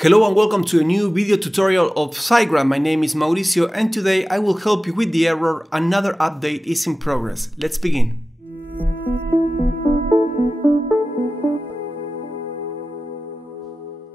Hello and welcome to a new video tutorial of SiteGround. My name is Mauricio and today I will help you with the error another update is in progress. Let's begin.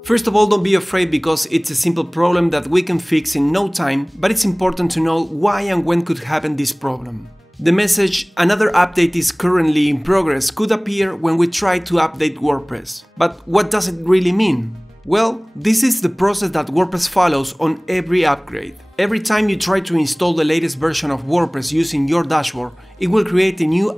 First of all, don't be afraid because it's a simple problem that we can fix in no time, but it's important to know why and when could happen this problem. The message another update is currently in progress could appear when we try to update WordPress. But what does it really mean? Well, this is the process that WordPress follows on every upgrade. Every time you try to install the latest version of WordPress using your dashboard, it will create a new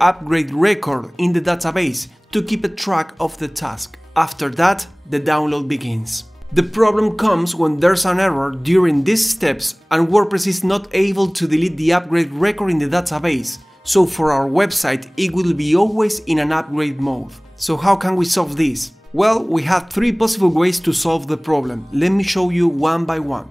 upgrade record in the database to keep a track of the task. After that, the download begins. The problem comes when there's an error during these steps and WordPress is not able to delete the upgrade record in the database, so for our website it will be always in an upgrade mode. So how can we solve this? Well, we have three possible ways to solve the problem. Let me show you one by one.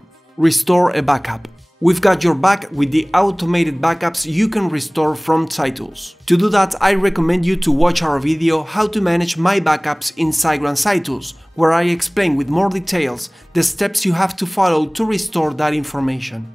Restore a backup. We've got your back with the automated backups you can restore from SiteTools. To do that, I recommend you to watch our video How to manage my backups in SiteGround SiteTools, where I explain with more details the steps you have to follow to restore that information.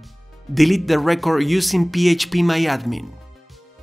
Delete the record using phpMyAdmin.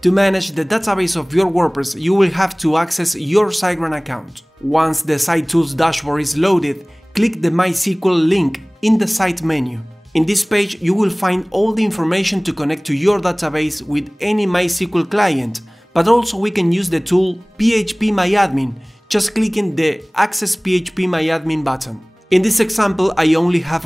To manage the database of your WordPress, you will have to access your SiteGround account. Once the SiteTools dashboard is loaded, click the MySQL link in the site menu. In this page, you will find all the information to connect to your database with any MySQL client, but also we can use the tool phpMyAdmin, just clicking the Access phpMyAdmin button. In this example, I only have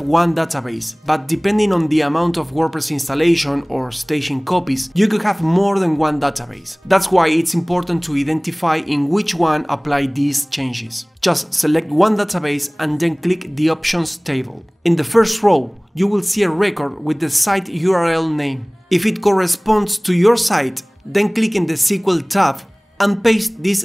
one database, but depending on the amount of WordPress installation or staging copies, you could have more than one database. That's why it's important to identify in which one apply these changes. Just select one database and then click the Options table. In the first row, you will see a record with the site URL name. If it corresponds to your site, then click in the SQL tab and paste this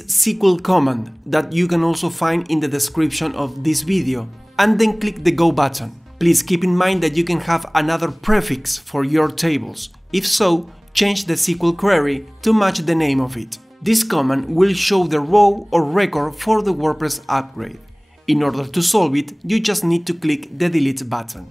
SQL command that you can also find in the description of this video and then click the Go button. Please keep in mind that you can have another prefix for your tables. If so, change the SQL query to match the name of it. This command will show the row or record for the WordPress upgrade. In order to solve it, you just need to click the Delete button.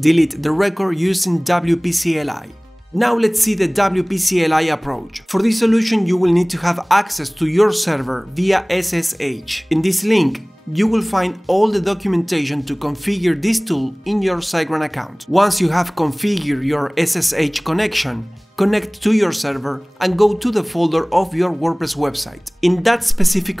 Delete the record using WP-CLI. Now let's see the WP-CLI approach. For this solution you will need to have access to your server via SSH. In this link, you will find all the documentation to configure this tool in your SiteGround account. Once you have configured your SSH connection, connect to your server and go to the folder of your WordPress website. In that specific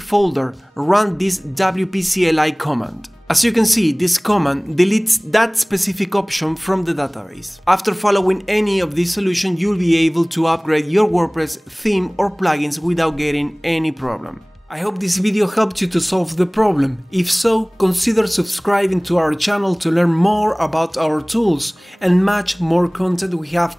folder, run this WP-CLI command. As you can see, this command deletes that specific option from the database. After following any of these solutions, you'll be able to upgrade your WordPress theme or plugins without getting any problem. I hope this video helped you to solve the problem. If so, consider subscribing to our channel to learn more about our tools and much more content we have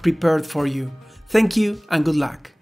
prepared for you. Thank you and good luck.